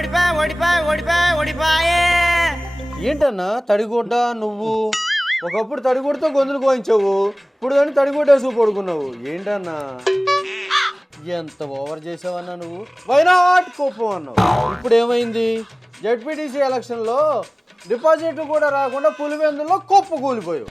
ఓడిపా ఓడిపా ఓడిపా ఓడిపాయే. ఏంటన్నా తడిగుడ్డ నువ్వు? ఒకప్పుడు తడిగుడ్డతో గొంతులు కోయించావు ఇప్పుడు కానీ తడిగుడ్డేసి పడుకున్నావు. ఏంటన్నా? ఎంత ఓవర్ చేసావన్నా నువ్వు? వైనాట్ కోపం అన్నావు. ఇప్పుడు ఏమైంది జడ్పీటీసీ ఎలక్షన్లో డిపాజిట్లు కూడా రాకుండా పులివెందులో కుప్ప కూలిపోయావు.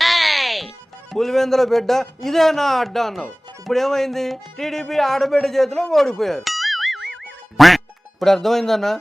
పులివెందుల బిడ్డ ఇదే నా అడ్డ అన్నావు. ఇప్పుడు ఏమైంది టీడీపీ ఆడబిడ్డ చేతిలో ఓడిపోయారు. ఇప్పుడు అర్థమైందన్నా?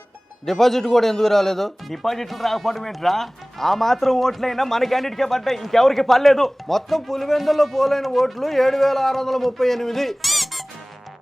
డిపాజిట్ కూడా ఎందుకు రాలేదు? డిపాజిట్లు రాకపోవడం ఏంట్రా? ఆ మాత్రం ఓట్లైనా మన క్యాండిడేట్కే పడ్డాయి ఇంకెవరికి పర్లేదు మొత్తం పులివెందుల్లో పోలైన ఓట్లు ఏడు వేల ఆరు వందల ముప్పై ఎనిమిది.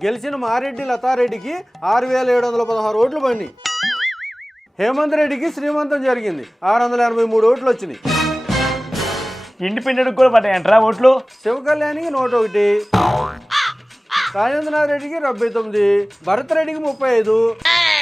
గెలిచిన మారెడ్డి లతారెడ్డికి ఆరు వేల ఏడు వందల పదహారు ఓట్లు పడినాయి. హేమంత్ రెడ్డికి శ్రీమంతం జరిగింది ఆరు వందల ఎనభై మూడు ఓట్లు వచ్చినాయి. ఇండిపెండెంట్ కూడా పడ్డాయంట్రా ఓట్లు? శివకళ్యాణికి నూట ఒకటి రాజేంద్రనాథ్ రెడ్డికి డెబ్బై తొమ్మిది భరత్ రెడ్డికి ముప్పై ఐదు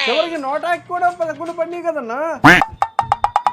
చివరికి నోటాకి కూడా పదకొండు పడినాయి కదన్నా?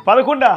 పదకొండా?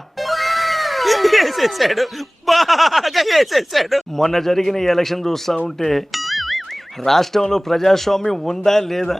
వేసేసాడు. బాగా వేసేసాడు. మొన్న జరిగిన ఈ ఎలక్షన్ చూస్తూ ఉంటే రాష్ట్రంలో ప్రజాస్వామ్యం ఉందా లేదా?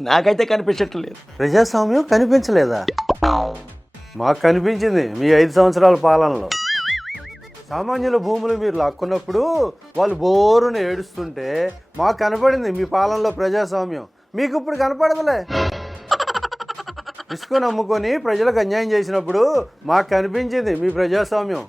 నాకైతే కనిపించట్లేదు ప్రజాస్వామ్యం కనిపించలేదా? మాకు కనిపించింది మీ ఐదు సంవత్సరాల పాలనలో. సామాన్యుల భూములు మీరు లాక్కున్నప్పుడు వాళ్ళు బోరున ఏడుస్తుంటే మాకు కనపడింది మీ పాలనలో ప్రజాస్వామ్యం. మీకు ఇప్పుడు కనపడదులే. ఇసుక నమ్ముకొని ప్రజలకు అన్యాయం చేసినప్పుడు మాకు కనిపించింది మీ ప్రజాస్వామ్యం.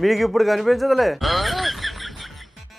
మీకు ఇప్పుడు కనిపించదులే.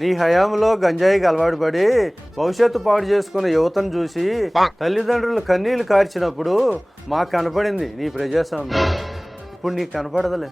నీ హయాంలో గంజాయికి అలవాటు పడి భవిష్యత్తు పాడు చేసుకున్న యువతను చూసి తల్లిదండ్రులు కన్నీళ్ళు కార్చినప్పుడు మాకు కనపడింది నీ ప్రజాస్వామ్యం. ఇప్పుడు నీకు కనపడదులే.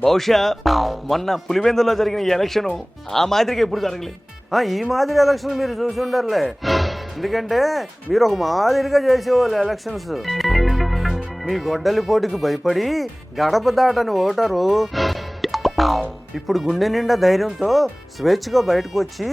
బహుశా మొన్న పులివెందులో జరిగిన ఈ ఎలక్షన్ ఆ మాదిరిగా ఎప్పుడు జరగలేదు. ఈ మాదిరి ఎలక్షన్లు మీరు చూసి ఉండరులే. ఎందుకంటే మీరు ఒక మాదిరిగా చేసేవాళ్ళు ఎలక్షన్స్ మీ గొడ్డలి పోటీకి భయపడి గడప దాటని ఓటరు. ఇప్పుడు గుండె నిండా ధైర్యంతో స్వేచ్ఛగా బయటకు వచ్చి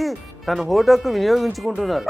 తన ఓటకు వినియోగించుకుంటున్నారు.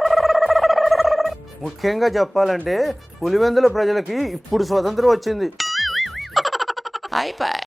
ముఖ్యంగా చెప్పాలంటే పులివెందుల ప్రజలకి ఇప్పుడు స్వతంత్రం వచ్చింది.